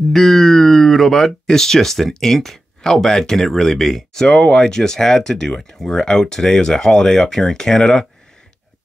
Doodle oh, bud. It's just an ink. How bad can it really be? So I just had to do it. We were out today. It was a holiday up here in Canada.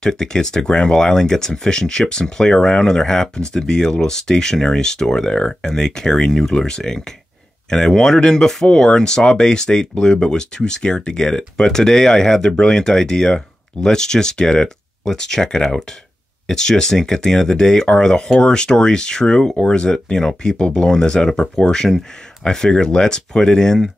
Took the kids to Granville Island, get some fish and chips and play around, and there happens to be a little stationery store there, and they carry Noodler's ink. And I wandered in before and saw Bay State Blue, but was too scared to get it. But today I had the brilliant idea. Let's just get it. Let's check it out. It's just ink at the end of the day. Are the horror stories true or is it, you know, people blowing this out of proportion? I figured let's put it in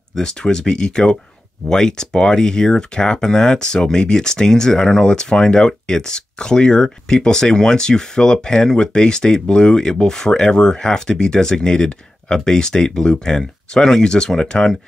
this TWSBI Eco white body here, cap and that. So maybe it stains it. I don't know. Let's find out. It's clear. People say once you fill a pen with Bay State Blue, it will forever have to be designated a Bay State Blue pen. So I don't use this one a ton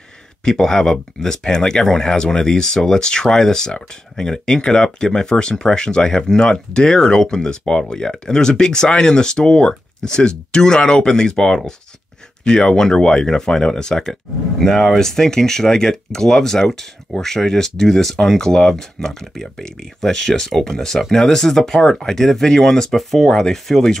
people have a this pen like everyone has one of these so let's try this out. I'm going to ink it up give my first impressions. I have not dared open this bottle yet. And there's a big sign in the store. That says do not open these bottles. Yeah i wonder why. You're going to find out in a second. Now i was thinking should i get gloves out or should i just do this ungloved? I'm not going to be a baby. Let's just open this up. Now this is the part i did a video on this before how they fill these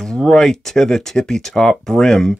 right to the tippy top brim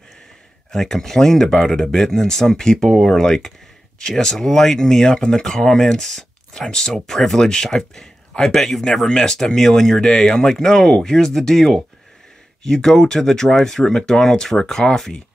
and i complained about it a bit and then some people are like just lighten me up in the comments. I'm so privileged. I I bet you've never missed a meal in your day. I'm like, no, here's the deal. You go to the drive-through at McDonald's for a coffee,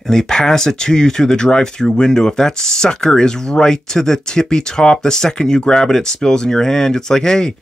and they pass it to you through the drive-through window. If that sucker is right to the tippy top, the second you grab it, it spills in your hand. It's like, hey,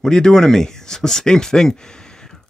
what are you doing to me? So same thing.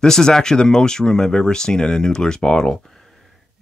This is actually the most room I've ever seen in a Noodler's bottle.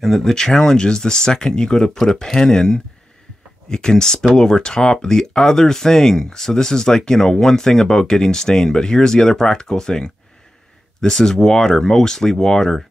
And the, the challenge is the second you go to put a pen in, it can spill over top the other thing. So this is like, you know, one thing about getting stained, but here's the other practical thing. This is water, mostly water.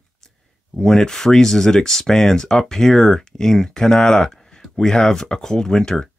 When it freezes, it expands. Up here in Canada, we have a cold winter.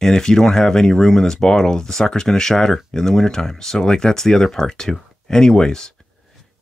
And if you don't have any room in this bottle, the sucker's going to shatter in the wintertime. So, like, that's the other part, too. Anyways,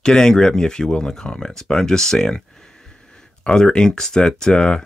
get angry at me if you will in the comments. But I'm just saying, other inks that uh,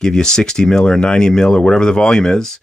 give you 60 mil or 90 mil or whatever the volume is,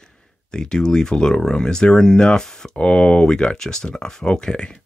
they do leave a little room. Is there enough? Oh, we got just enough. Okay.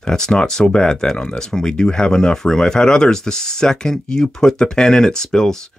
That's not so bad then on this one. We do have enough room. I've had others, the second you put the pen in, it spills.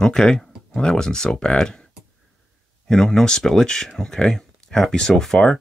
Okay. Well, that wasn't so bad. You know, no spillage. Okay. Happy so far.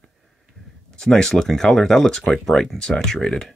It's a nice looking color. That looks quite bright and saturated.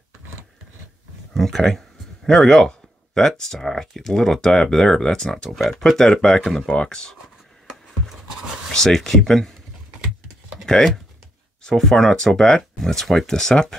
Okay. There we go. That's uh, a little dab there, but that's not so bad. Put that back in the box for safekeeping. Okay, so far not so bad. Let's wipe this up.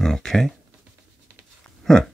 Okay. Huh.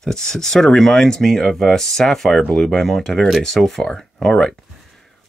That sort of reminds me of uh, Sapphire Blue by Monteverde so far. All right.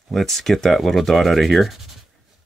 Let's get that little dot out of here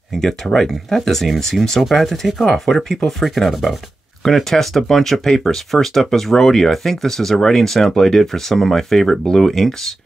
and get to writing. That doesn't even seem so bad to take off. What are people freaking out about? Going to test a bunch of papers. First up is Rhodia. I think this is a writing sample I did for some of my favorite blue inks.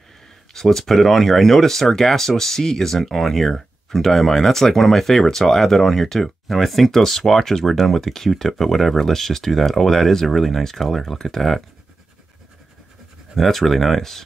So let's put it on here. I noticed Sargasso Sea isn't on here from Diamine. That's like one of my favorites, so I'll add that on here too. Now I think those swatches were done with the Q-tip, but whatever, let's just do that. Oh, that is a really nice color. Look at that. That's really nice.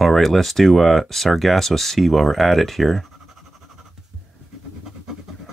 All right, let's do uh, Sargasso Sea while we're at it here.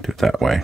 Do it that way.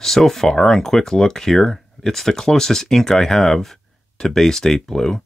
So far, on quick look here, it's the closest ink I have to Bay State Blue.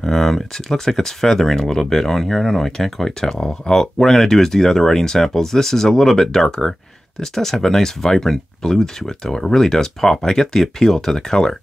Um, it looks like it's feathering a little bit on here. I don't know. I can't quite tell. I'll, I'll, what I'm going to do is do the other writing samples. This is a little bit darker. This does have a nice vibrant blue to it, though. It really does pop. I get the appeal to the color.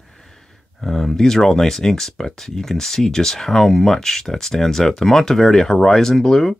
Um, these are all nice inks, but you can see just how much that stands out. The Monteverde Horizon Blue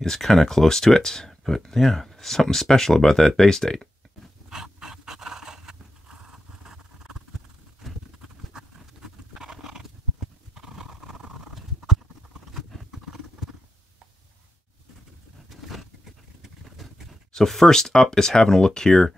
is kind of close to it, but yeah, something special about that Bay State. So first up is having a look here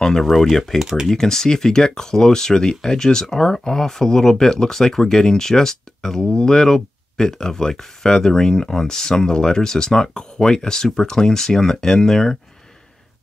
on the Rhodia paper. You can see if you get closer, the edges are off a little bit. Looks like we're getting just a little bit of like feathering on some of the letters. It's not quite a super clean. See on the end there,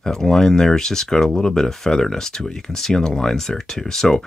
that line there has just got a little bit of featherness to it. You can see on the lines there too. So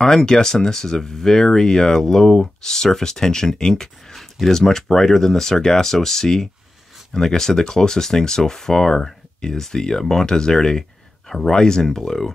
I'm guessing this is a very uh, low surface tension ink. It is much brighter than the Sargasso Sea. And like I said, the closest thing so far is the uh, Horizon Blue.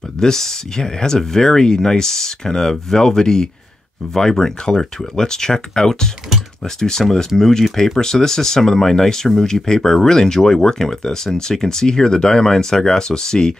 But this, yeah, it has a very nice kind of velvety, vibrant color to it. Let's check out, let's do some of this Muji paper. So this is some of my nicer Muji paper. I really enjoy working with this. And so you can see here the Diamine Sargasso Sea,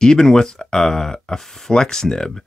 even with uh, a flex nib,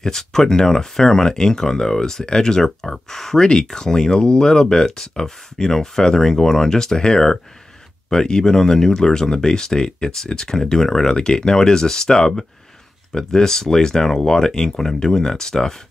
it's putting down a fair amount of ink on those. The edges are, are pretty clean, a little bit of, you know, feathering going on, just a hair. But even on the noodlers on the Bay State, it's it's kind of doing it right out of the gate. Now it is a stub, but this lays down a lot of ink when I'm doing that stuff.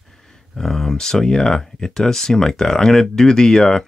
Um, so yeah, it does seem like that. I'm to do the uh,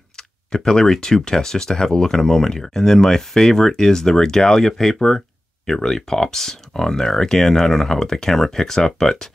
capillary tube test just to have a look in a moment here. And then my favorite is the Regalia paper. It really pops on there. Again, I don't know how the camera picks up, but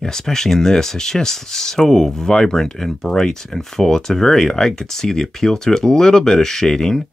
especially in this, it's just so vibrant and bright and full. It's a very, I could see the appeal to it. A little bit of shading,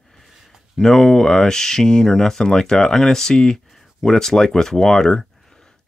no uh, sheen or nothing like that. I'm going to see what it's like with water,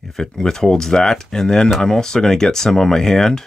if it withholds that. And then I'm also going to get some on my hand,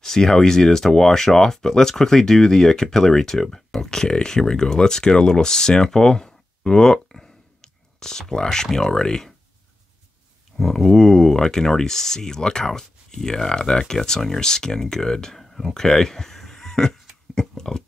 see how easy it is to wash off. But let's quickly do the uh, capillary tube. Okay, here we go. Let's get a little sample. Oh, splash me already. Ooh, I can already see. Look how, yeah, that gets on your skin good. Okay. I'll,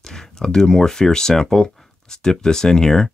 I'll do a more fierce sample. Let's dip this in here.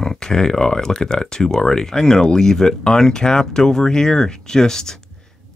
Okay, oh, look at that tube already. I'm going to leave it uncapped over here just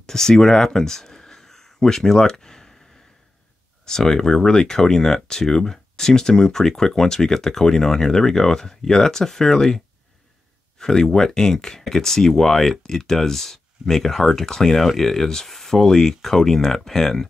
to see what happens. Wish me luck. So we're really coating that tube. Seems to move pretty quick once we get the coating on here. There we go. Yeah, that's a fairly, fairly wet ink. I could see why it, it does make it hard to clean out. It is fully coating that pen.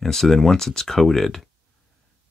And so then once it's coated,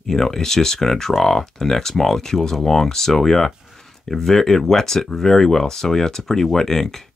you know, it's just going to draw the next molecules along. So yeah, it, ver- it wets it very well. So yeah, it's a pretty wet ink.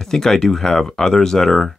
I think I do have others that are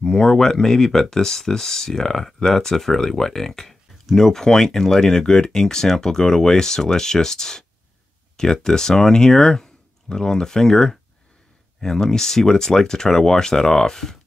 more wet maybe, but this, this, yeah, that's a fairly wet ink. No point in letting a good ink sample go to waste. So let's just get this on here, a little on the finger, and let me see what it's like to try to wash that off.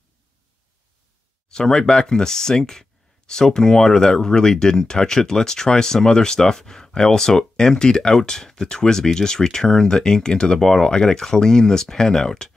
So I'm right back from the sink soap and water that really didn't touch it. Let's try some other stuff. I also emptied out the TWSBI, just returned the ink into the bottle. I got to clean this pen out.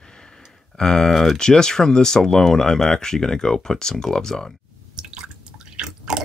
Uh, just from this alone, I'm actually going to go put some gloves on.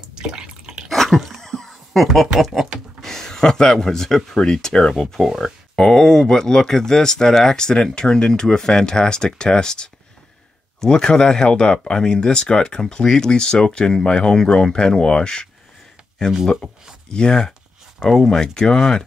that was a pretty terrible pour. Oh, but look at this. That accident turned into a fantastic test. Look how that held up. I mean, this got completely soaked in my homegrown pen wash. And look, yeah. Oh my God.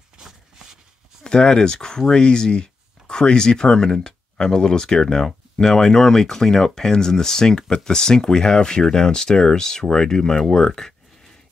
That is crazy, crazy permanent. I'm a little scared now. Now, I normally clean out pens in the sink, but the sink we have here downstairs where I do my work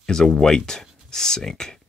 is a white sink.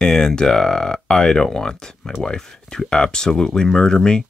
And uh, I don't want my wife to absolutely murder me.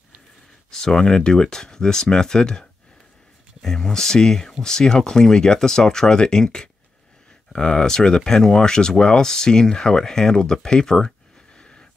So I'm going to do it this method and we'll see we'll see how clean we get this. I'll try the ink, uh, sorry, the pen wash as well, seeing how it handled the paper.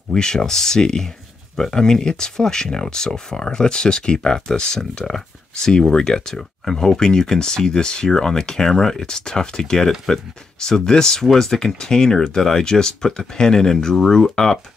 We shall see. But I mean, it's flushing out so far. Let's just keep at this and uh, see where we get to. I'm hoping you can see this here on the camera. It's tough to get it, but so this was the container that I just put the pen in and drew up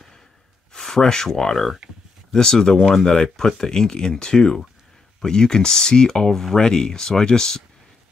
fresh water. This is the one that I put the ink into but you can see already. So I just,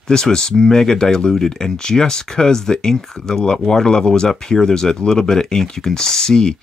this was mega diluted. And just because the ink, the water level was up here, there's a little bit of ink. You can see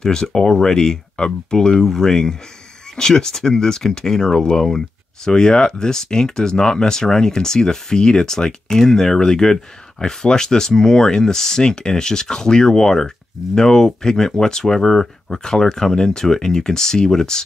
there's already a blue ring just in this container alone. So yeah, this ink does not mess around. You can see the feed. It's like in there really good. I flushed this more in the sink and it's just clear water. No pigment whatsoever or color coming into it. And you can see what it's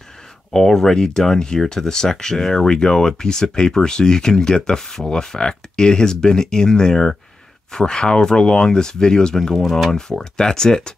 already done here to the section. Mm-hmm. There we go, a piece of paper so you can get the full effect. It has been in there for however long this video has been going on for. That's it.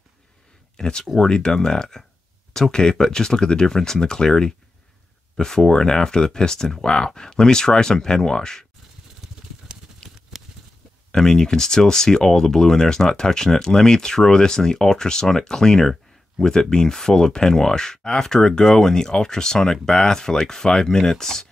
And it's already done that. It's okay, but just look at the difference in the clarity before and after the piston. Wow. Let me try some pen wash. I mean, you can still see all the blue in there. It's not touching it. Let me throw this in the ultrasonic cleaner with it being full of pen wash. After a go in the ultrasonic bath for like five minutes,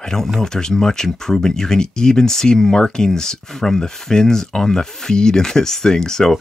I don't know if there's much improvement. You can even see markings from the fins on the feed in this thing. So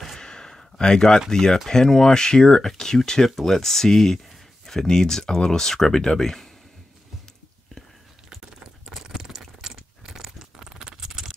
I got the uh, pen wash here, a Q-tip. Let's see if it needs a little scrubby-dubby.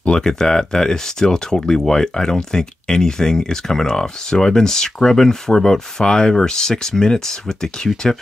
Look at that. That is still totally white. I don't think anything is coming off. So I've been scrubbing for about five or six minutes with the Q-tip.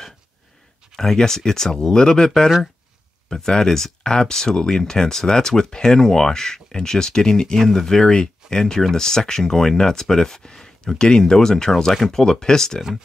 I guess it's a little bit better, but that is absolutely intense. So that's with pen wash and just getting in the very end here in the section going nuts. But if you know, getting those internals, I can pull the piston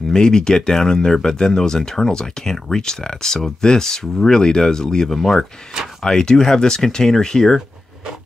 and maybe get down in there, but then those internals, I can't reach that. So this really does leave a mark. I do have this container here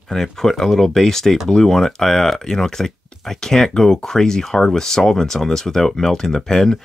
and I put a little Bay State blue on it. I, uh, you know, because I, I can't go crazy hard with solvents on this without melting the pen.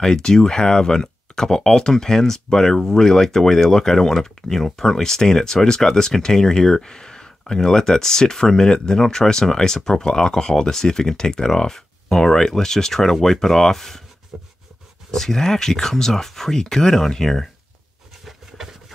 I do have an, a couple Ultem pens, but I really like the way they look. I don't want to, you know, permanently stain it. So I just got this container here. I'm going to let that sit for a minute. Then I'll try some isopropyl alcohol to see if it can take that off. All right, let's just try to wipe it off. See, that actually comes off pretty good on here.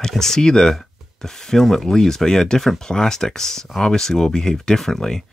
I can see the the film it leaves. But yeah, different plastics obviously will behave differently.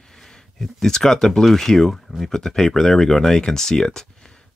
It, has got the blue hue. Let me put the paper. There we go. Now you can see it.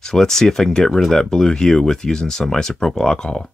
So let's see if I can get rid of that blue hue with using some isopropyl alcohol.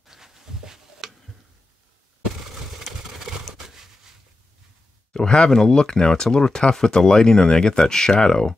So having a look now, it's a little tough with the lighting and I get that shadow.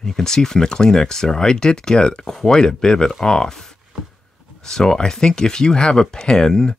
And you can see from the Kleenex there, I did get quite a bit of it off. So I think if you have a pen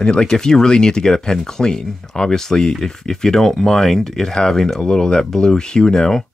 and like if you really need to get a pen clean, obviously if if you don't mind it having a little that blue hue now,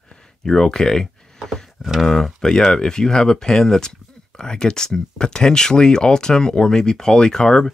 you're okay. Uh, but yeah, if you have a pen that's I guess potentially Ultem or maybe polycarb,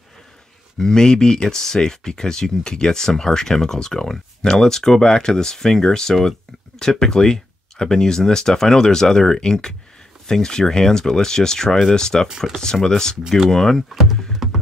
maybe it's safe because you can get some harsh chemicals going. Now let's go back to this finger. So typically I've been using this stuff. I know there's other ink things for your hands, but let's just try this stuff. Put some of this goo on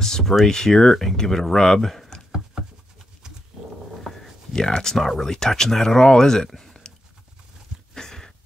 spray here and give it a rub. Yeah, it's not really touching that at all, is it?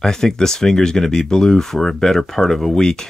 I think this finger is going to be blue for a better part of a week.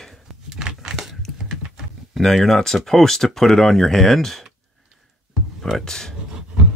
Now, you're not supposed to put it on your hand, but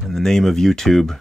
in the name of YouTube,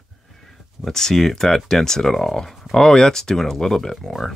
let's see if that dents it at all. Oh, that's doing a little bit more.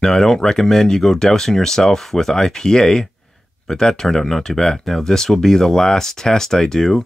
Now, I don't recommend you go dousing yourself with IPA, but that turned out not too bad. Now, this will be the last test I do.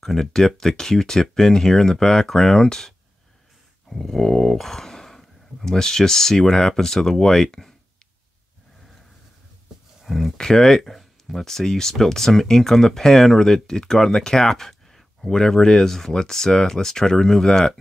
Going to dip the Q-tip in here in the background. Whoa. Let's just see what happens to the white. Okay. Let's say you spilt some ink on the pen or that it got in the cap or whatever it is. Let's uh, let's try to remove that.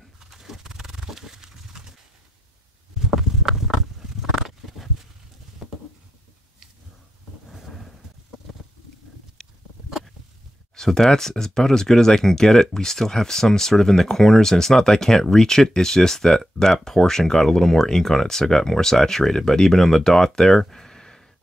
So that's about as good as I can get it. We still have some sort of in the corners, and it's not that I can't reach it. It's just that that portion got a little more ink on it, so it got more saturated. But even on the dot there,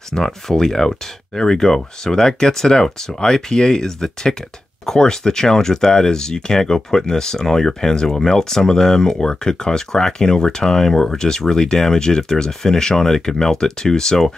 it's not fully out. There we go. So that gets it out. So IPA is the ticket. Of course, the challenge with that is you can't go putting this on all your pens. It will melt some of them, or it could cause cracking over time, or, or just really damage it. If there's a finish on it, it could melt it too. So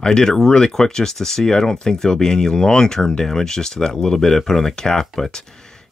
I did it really quick just to see. I don't think there'll be any long-term damage just to that little bit I put on the cap, but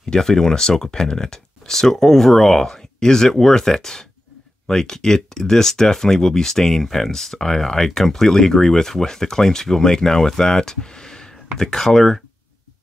you definitely don't want to soak a pen in it. So overall, is it worth it? Like it, this definitely will be staining pens. I, I completely agree with, with the claims people make now with that. The color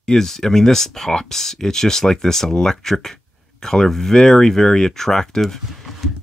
is, I mean, this pops. It's just like this electric color. Very, very attractive.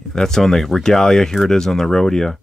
That's on the regalia. Here it is on the Rhodia.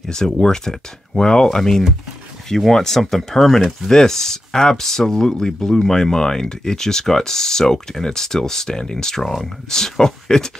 Is it worth it? Well, I mean, if you want something permanent, this absolutely blew my mind. It just got soaked and it's still standing strong. So it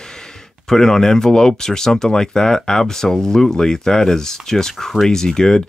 put it on envelopes or something like that. Absolutely. That is just crazy good.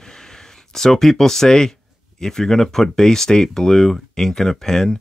So people say if you're going to put Bay State Blue ink in a pen,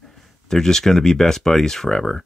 they're just going to be best buddies forever.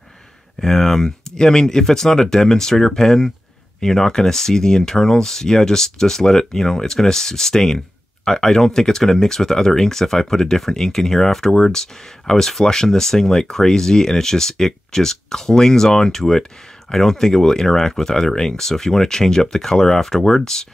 Um, yeah, I mean, if it's not a demonstrator pen, you're not going to see the internals, yeah, just just let it, you know, it's going to stain. I, I don't think it's going to mix with other inks if I put a different ink in here afterwards. I was flushing this thing like crazy and it's just, it just clings on to it. I don't think it will interact with other inks. So if you want to change up the color afterwards,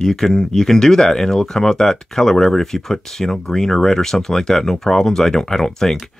you can you can do that and it'll come out that color whatever if you put you know green or red or something like that no problems i don't i don't think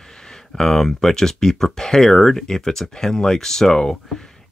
um, but just be prepared if it's a pen like so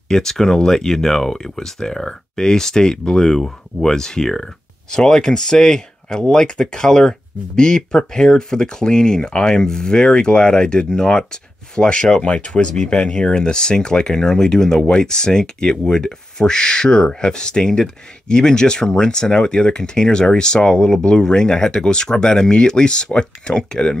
it's going to let you know it was there bay state blue was here so all i can say i like the color be prepared for the cleaning i am very glad i did not flush out my TWSBI pen here in the sink like I normally do in the white sink, it would for sure have stained it. Even just from rinsing out the other containers, I already saw a little blue ring. I had to go scrub that immediately so I don't get in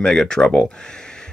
mega trouble.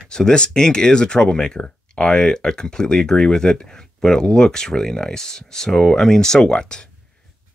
So this ink is a troublemaker. I, I completely agree with it, but it looks really nice. So, I mean, so what?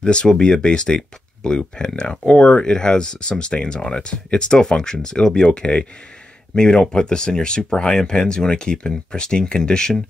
This will be a Bay State blue pen now, or it has some stains on it. It still functions. It'll be okay. Maybe don't put this in your super high end pens you want to keep in pristine condition.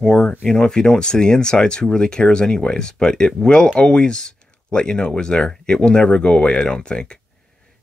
Or, you know, if you don't see the insides, who really cares anyways? But it will always let you know it was there. It will never go away, I don't think,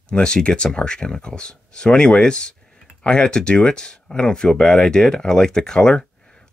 unless you get some harsh chemicals. So, anyways, I had to do it. I don't feel bad I did. I like the color.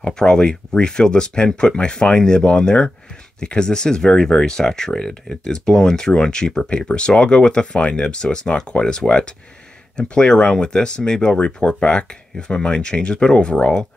I'll probably refill this pen, put my fine nib on there because this is very, very saturated. It is blowing through on cheaper paper. So I'll go with the fine nib so it's not quite as wet and play around with this, and maybe I'll report back if my mind changes. But overall,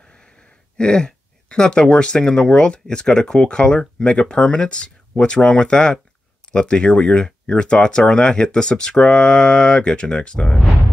eh, it's not the worst thing in the world. It's got a cool color, mega permanence. What's wrong with that? Love to hear what your your thoughts are on that. Hit the subscribe. Catch you next time.